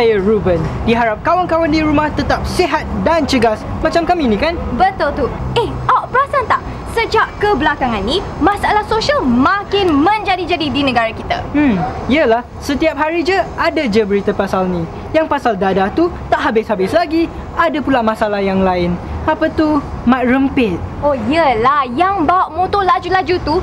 saya Ruben. Diharap kawan-kawan di rumah tetap sihat dan cegas macam kami ni kan? Betul tu Eh, awak perasan tak? Sejak kebelakangan ni Masalah sosial makin menjadi-jadi di negara kita Hmm, yelah. Setiap hari je ada je berita pasal ni. Yang pasal dadah tu tak habis-habis lagi. Ada pula masalah yang lain. Apa tu? Mat rempit. Oh yelah, yang bawa motor laju-laju tu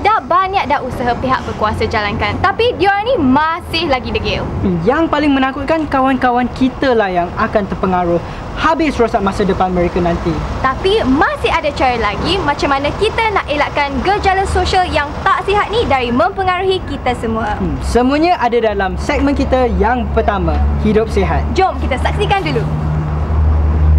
Dah banyak dah usaha pihak berkuasa jalankan Tapi diorang ni masih lagi degil Yang paling menakutkan kawan-kawan kita lah yang akan terpengaruh. Habis rosak masa depan mereka nanti. Tapi masih ada cara lagi macam mana kita nak elakkan gejala sosial yang tak sihat ni dari mempengaruhi kita semua. Hmm, semuanya ada dalam segmen kita yang pertama, Hidup Sihat. Jom kita saksikan dulu.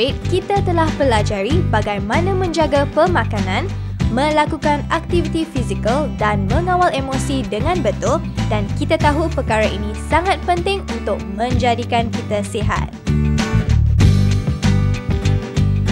Murid-murid, kita telah pelajari bagaimana menjaga pemakanan, melakukan aktiviti fizikal dan mengawal emosi dengan betul dan kita tahu perkara ini sangat penting untuk menjadikan kita sihat.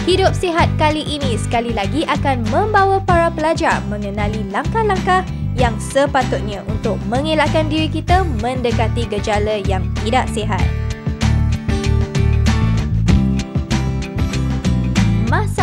Hidup sihat kali ini sekali lagi akan membawa para pelajar mengenali langkah-langkah yang sepatutnya untuk mengelakkan diri kita mendekati gejala yang tidak sihat.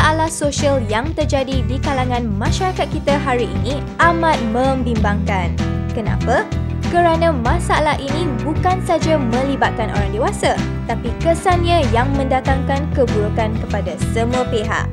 Masalah sosial yang terjadi di kalangan masyarakat kita hari ini amat membimbangkan. Kenapa? Kerana masalah ini bukan saja melibatkan orang dewasa, tapi kesannya yang mendatangkan keburukan kepada semua pihak.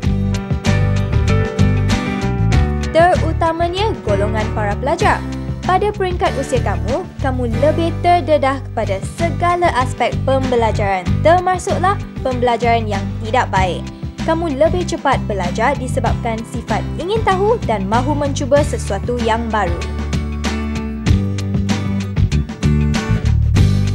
Terutamanya golongan para pelajar. Pada peringkat usia kamu, kamu lebih terdedah kepada segala aspek pembelajaran, termasuklah pembelajaran yang tidak baik kamu lebih cepat belajar disebabkan sifat ingin tahu dan mahu mencuba sesuatu yang baru.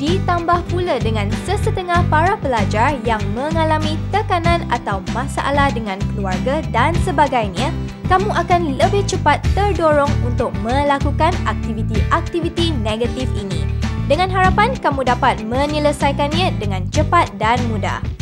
Ditambah pula dengan sesetengah para pelajar yang mengalami tekanan atau masalah dengan keluarga dan sebagainya, kamu akan lebih cepat terdorong untuk melakukan aktiviti-aktiviti negatif ini. Dengan harapan kamu dapat menyelesaikannya dengan cepat dan mudah.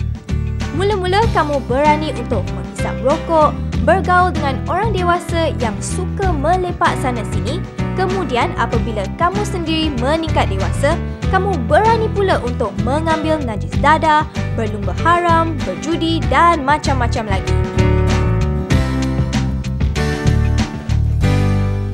Mula-mula kamu berani untuk menghisap rokok, bergaul dengan orang dewasa yang suka melepak sana sini. Kemudian apabila kamu sendiri meningkat dewasa, kamu berani pula untuk mengambil najis dadah, berlumba haram, berjudi dan macam-macam lagi.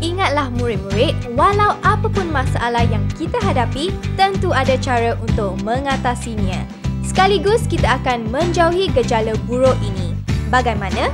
Ingatlah murid-murid, walau apapun masalah yang kita hadapi, tentu ada cara untuk mengatasinya. Sekaligus kita akan menjauhi gejala buruk ini. Bagaimana?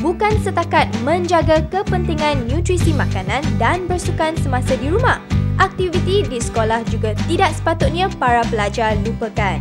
Bukan setakat menjaga kepentingan nutrisi makanan dan bersukan semasa di rumah. Aktiviti di sekolah juga tidak sepatutnya para pelajar lupakan.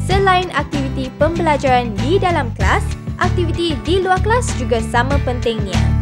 Selain aktiviti pembelajaran di dalam kelas, aktiviti di luar kelas juga sama pentingnya.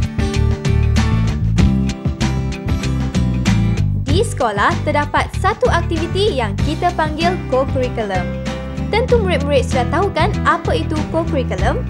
Di sekolah terdapat satu aktiviti yang kita panggil co-curriculum. Tentu murid-murid sudah tahu kan apa itu co-curriculum?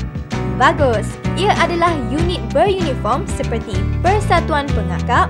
Bagus, ia adalah unit beruniform seperti Persatuan Pengakap,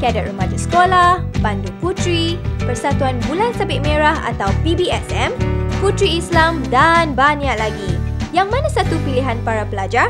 Kadet Remaja Sekolah, Pandu Putri, Persatuan Bulan Sabit Merah atau PBSM, Putri Islam dan banyak lagi. Yang mana satu pilihan para pelajar?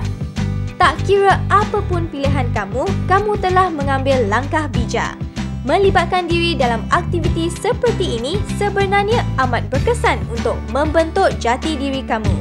Tak kira apapun pilihan kamu, kamu telah mengambil langkah bijak. Melibatkan diri dalam aktiviti seperti ini sebenarnya amat berkesan untuk membentuk jati diri kamu.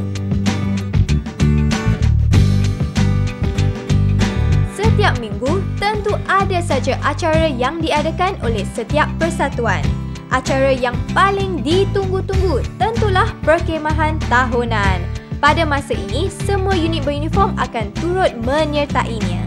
Setiap minggu, tentu ada saja acara yang diadakan oleh setiap persatuan. Acara yang paling ditunggu-tunggu tentulah perkemahan tahunan. Pada masa ini, semua unit beruniform akan turut menyertainya.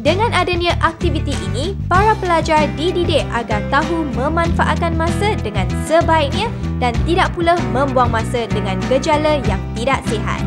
Dengan adanya aktiviti ini, para pelajar dididik agar tahu memanfaatkan masa dengan sebaiknya dan tidak pula membuang masa dengan gejala yang tidak sihat.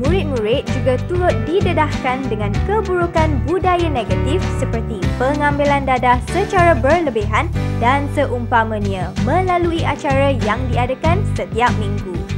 Murid-murid juga turut didedahkan dengan keburukan budaya negatif seperti pengambilan dadah secara berlebihan dan seumpamanya melalui acara yang diadakan setiap minggu.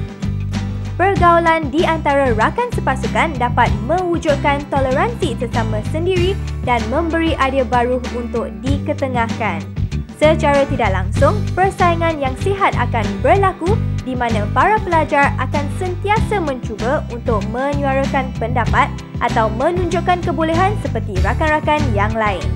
Pergaulan di antara rakan sepasukan dapat mewujudkan toleransi sesama sendiri dan memberi idea baru untuk diketengahkan. Secara tidak langsung, persaingan yang sihat akan berlaku di mana para pelajar akan sentiasa mencuba untuk menyuarakan pendapat atau menunjukkan kebolehan seperti rakan-rakan yang lain.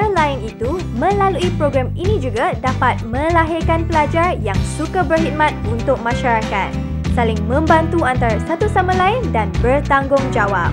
Selain itu, melalui program ini juga dapat melahirkan pelajar yang suka berkhidmat untuk masyarakat, saling membantu antara satu sama lain dan bertanggungjawab.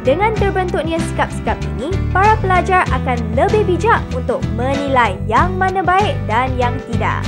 Dengan terbentuknya sikap-sikap ini, para pelajar akan lebih bijak untuk menilai yang mana baik dan yang tidak.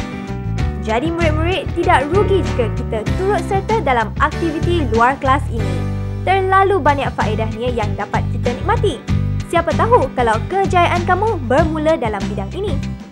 Jadi murid-murid tidak rugi jika kita turut serta dalam aktiviti luar kelas ini. Terlalu banyak faedahnya yang dapat kita nikmati. Siapa tahu kalau kejayaan kamu bermula dalam bidang ini.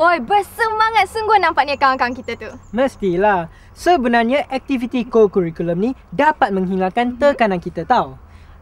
Amboi, bersemangat sungguh nampaknya kawan-kawan kita tu. Mestilah. Sebenarnya aktiviti co-curriculum ni dapat menghilangkan tekanan kita tahu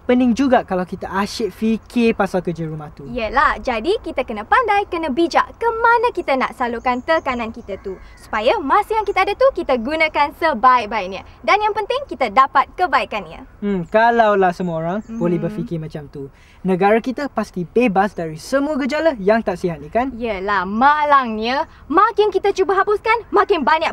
pening juga kalau kita asyik fikir pasal kerja rumah tu. Yelah, jadi kita kena pandai, kena bijak ke mana kita nak salurkan tekanan kita tu. Supaya masa yang kita ada tu, kita gunakan sebaik-baiknya. Dan yang penting, kita dapat kebaikannya. Hmm, kalaulah semua orang hmm. boleh berfikir macam tu. Negara kita pasti bebas dari semua gejala yang tak sihat ni kan? Yelah, malangnya makin kita cuba hapuskan, makin banyak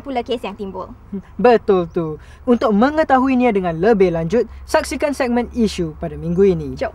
pula kes yang timbul. Hmm, betul tu. Untuk mengetahuinya dengan lebih lanjut, saksikan segmen isu pada minggu ini. Jom.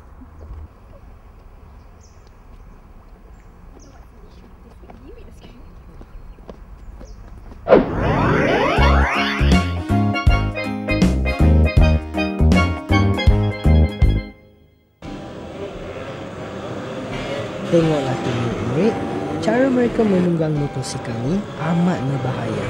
Tengoklah tu murid, cara mereka menunggang motosikal ni amat berbahaya.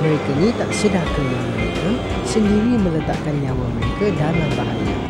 Mereka ni tak sedar kalau mereka sendiri meletakkan nyawa mereka dalam bahaya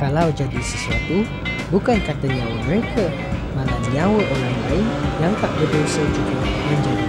kalau jadi sesuatu, bukan kata nyawa mereka, malah nyawa orang lain yang tak berdosa juga menjadi.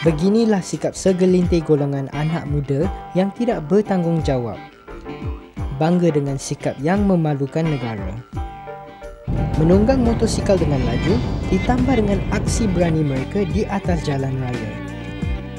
Beginilah sikap segelintir golongan anak muda yang tidak bertanggungjawab. Bangga dengan sikap yang memalukan negara menunggang motosikal dengan laju ditambah dengan aksi berani mereka di atas jalan raya.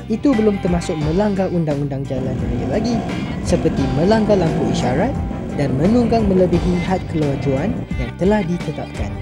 Itu belum termasuk melanggar undang-undang jalan raya lagi seperti melanggar lampu isyarat dan menunggang melebihi had kelajuan yang telah ditetapkan.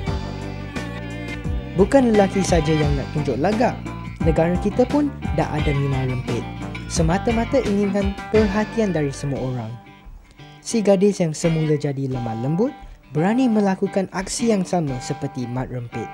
Bukan lelaki saja yang nak tunjuk lagak, negara kita pun dah ada minah rempit. Semata-mata inginkan perhatian dari semua orang. Si gadis yang semula jadi lemah lembut berani melakukan aksi yang sama seperti Mat Rempit.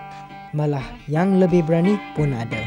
Malah yang lebih berani pun ada.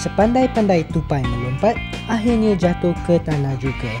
Sepandai-pandai tupai melompat, akhirnya jatuh ke tanah juga.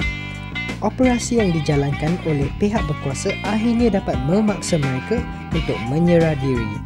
Operasi yang dijalankan oleh pihak berkuasa akhirnya dapat memaksa mereka untuk menyerah diri.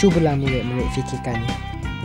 Cubalah murid-murid fikirkan.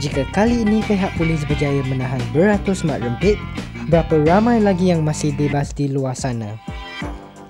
Jika kali ini pihak polis berjaya menahan beratus mat rempit, berapa ramai lagi yang masih bebas di luar sana?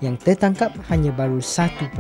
Yang tertangkap hanya baru 1%.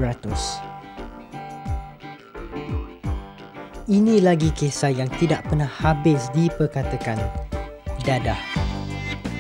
Ini lagi kisah yang tidak pernah habis diperkatakan. Dadah.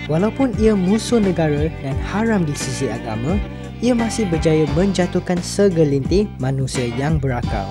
Walaupun ia musuh negara dan haram di sisi agama, ia masih berjaya menjatuhkan segelintir manusia yang berakal.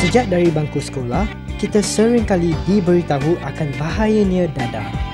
Sejak dari bangku sekolah, kita sering kali diberitahu akan bahayanya dadah.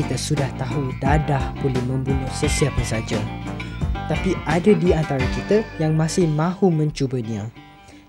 Kita sudah tahu dadah boleh membunuh sesiapa saja. Tapi ada di antara kita yang masih mahu mencubanya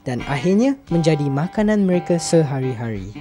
dan akhirnya menjadi makanan mereka sehari-hari.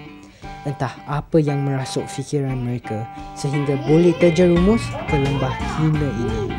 Entah apa yang merasuk fikiran mereka sehingga boleh terjerumus ke lembah hina ini.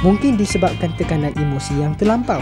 Mungkin disebabkan tekanan emosi yang terlampau.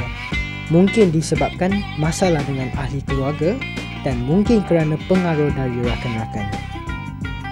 Mungkin disebabkan masalah dengan ahli keluarga dan mungkin kerana pengaruh dari rakan-rakan.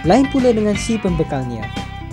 Lain pula dengan si pembekalnya,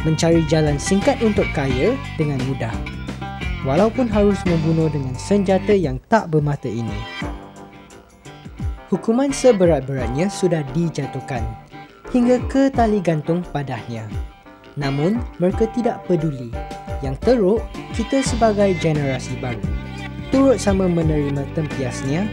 mencari jalan singkat untuk kaya dengan mudah walaupun harus membunuh dengan senjata yang tak bermata ini. Hukuman seberat-beratnya sudah dijatuhkan hingga ke tali gantung padahnya. Namun, mereka tidak peduli. Yang teruk, kita sebagai generasi baru turut sama menerima tempiasnya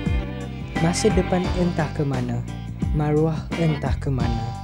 masa depan entah ke mana, maruah entah ke mana.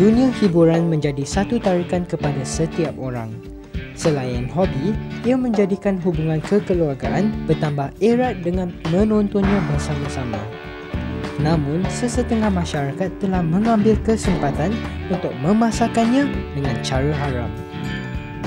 Dunia hiburan menjadi satu tarikan kepada setiap orang. Selain hobi, ia menjadikan hubungan kekeluargaan bertambah erat dengan menontonnya bersama-sama. Namun, sesetengah masyarakat telah mengambil kesempatan untuk memasakkannya dengan cara haram.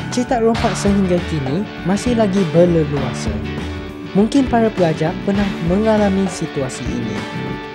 Cetak rompak sehingga kini masih lagi berleluasa. Mungkin para pelajar pernah mengalami situasi ini.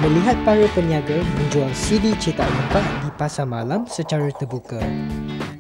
Melihat para peniaga menjual CD cetak rompak di pasar malam secara terbuka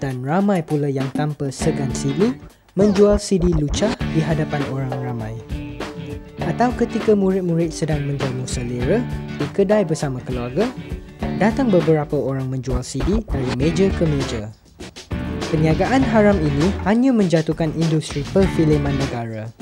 dan ramai pula yang tanpa segan silu menjual CD lucah di hadapan orang ramai. Atau ketika murid-murid sedang menjamu selera di kedai bersama keluarga, datang beberapa orang menjual CD dari meja ke meja. Perniagaan haram ini hanya menjatuhkan industri perfilman negara.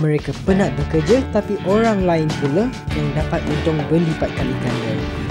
Mereka penat bekerja tapi orang lain pula yang dapat untung berlipat kali ganda.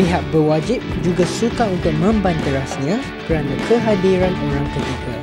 Pihak berwajib juga suka untuk membanterasnya kerana kehadiran orang ketiga.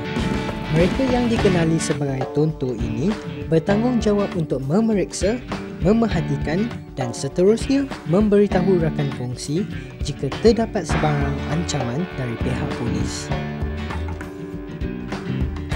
Mereka yang dikenali sebagai tonto ini bertanggungjawab untuk memeriksa, memerhatikan dan seterusnya memberitahu rakan kongsi jika terdapat sebarang ancaman dari pihak polis.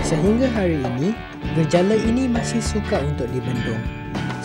Sehingga hari ini, gejala ini masih suka untuk dibendung.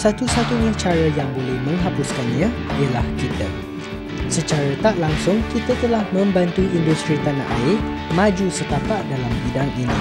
Satu-satunya cara yang boleh menghapuskannya ialah kita. Secara tak langsung, kita telah membantu industri tanah air maju setapak dalam bidang ini.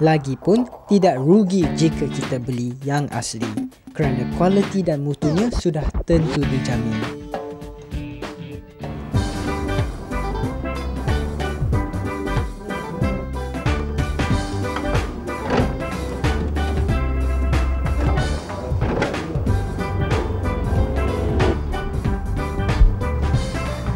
Lagipun, tidak rugi jika kita beli yang asli kerana kualiti dan mutunya sudah tentu dijamin.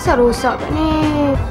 Asal rosak kat ni?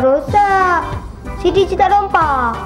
Rosak. CD cetak rompak.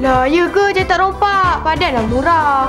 Lah, ya ke cetak rompak? Padahal dah murah.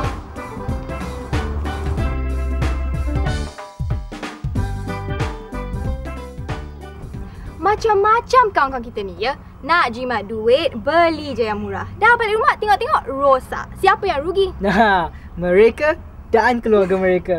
Macam-macam kawan-kawan kita ni ya. Nak jimat duit, beli je yang murah. Dah balik rumah, tengok-tengok rosak. Siapa yang rugi? Nah, mereka dan keluarga mereka.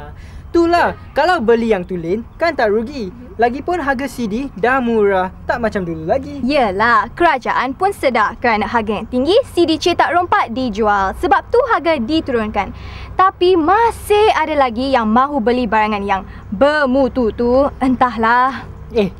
Itulah, kalau beli yang tulen kan tak rugi. Lagipun harga CD dah murah, tak macam dulu lagi. Yelah, kerajaan pun sedar kerana harga yang tinggi, CD cetak rompak dijual. Sebab tu harga diturunkan. Tapi masih ada lagi yang mahu beli barangan yang bermutu tu, entahlah. Eh,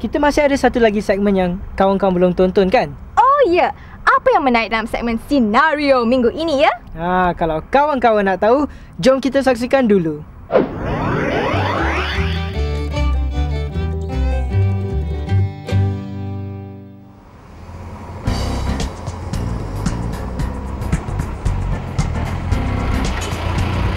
kita masih ada satu lagi segmen yang kawan-kawan belum tonton kan? Oh ya, yeah. apa yang menaik dalam segmen Scenario minggu ini ya? Ha, kalau kawan-kawan nak tahu, jom kita saksikan dulu.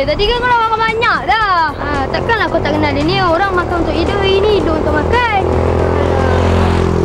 Eh, tadi kan kau makan banyak dah. Ah, takkanlah kau tak kenal dia ni. Orang makan untuk hidup, ini hidup untuk makan.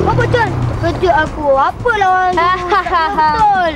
Apa betul? Kejut aku. Apalah orang ni? betul.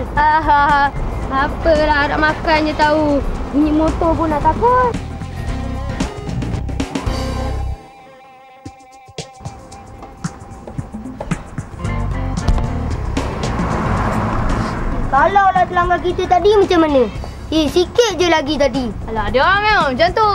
Apalah nak makan je tahu. Bunyi motor pun nak takut. Kalau lah telanggar kita tadi macam mana? Eh, sikit je lagi tadi. Alah, dia orang memang macam tu.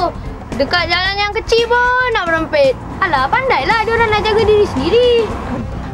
Dekat jalan yang kecil pun nak merempit. Alah, pandailah dia orang nak jaga diri sendiri.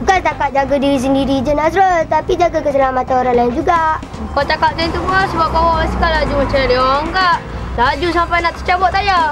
Bukan takat jaga diri sendiri je Nazrul, tapi jaga keselamatan orang lain juga. Kau cakap macam tu pun sebab kau bawa basikal laju macam dia orang enggak. Laju sampai nak tercabut tayar.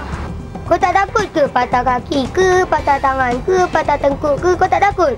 Kau tak takut ke patah kaki ke, patah tangan ke, patah tengkuk ke? Kau tak takut?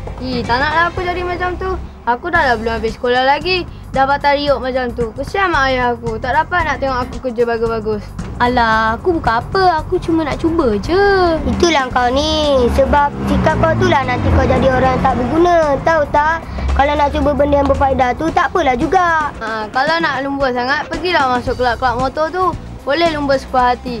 Ih, tak naklah aku jadi macam tu. Aku dah lah belum habis sekolah lagi. Dah patah riuk macam tu. Kesian mak ayah aku. Tak dapat nak tengok aku kerja bagus-bagus. Alah, aku bukan apa. Aku cuma nak cuba je. Itulah kau ni. Sebab sikap kau tu lah nanti kau jadi orang tak berguna. Tahu tak? Kalau nak cuba benda yang berfaedah tu, tak apalah juga. Ha, kalau nak lumba sangat, pergilah masuk kelab-kelab motor tu. Boleh lumba sepuas hati.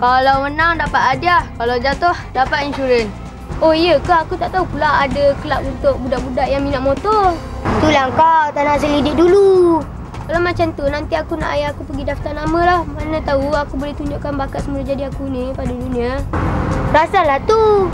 Kalau menang dapat hadiah. Kalau jatuh dapat insurans. Oh iya ke? Aku tak tahu pula ada kelab untuk budak-budak yang minat motor. Itulah kau. Tak nak selidik dulu. Kalau macam tu, nanti aku nak ayah aku pergi daftar nama lah. Mana tahu aku boleh tunjukkan bakat semula jadi aku ni pada dunia. Rasalah tu.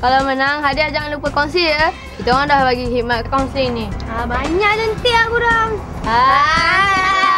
Kalau menang, hadiah jangan lupa kongsi ya. Kita orang dah bagi khidmat kongsi ni. Ah, banyak cantik aku orang. Ah.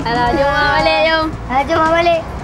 Alah, jom balik, jom. Ah, jom balik.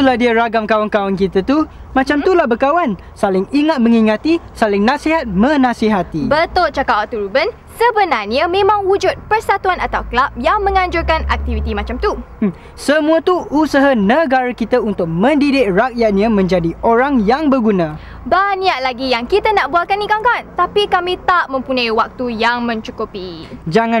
Itulah dia ragam kawan-kawan kita tu. Macam itulah berkawan. Saling ingat mengingati, saling nasihat menasihati. Betul cakap Dr. Ruben. Sebenarnya memang wujud persatuan atau kelab yang menganjurkan aktiviti macam tu. Hmm, semua tu usaha negara kita untuk mendidik rakyatnya menjadi orang yang berguna. Banyak lagi yang kita nak buatkan ni kawan-kawan. Tapi kami tak mempunyai waktu yang mencukupi. Jangan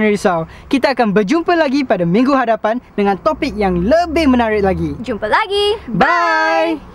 risau, kita akan berjumpa lagi pada minggu hadapan dengan topik yang lebih menarik lagi. Jumpa lagi. Bye.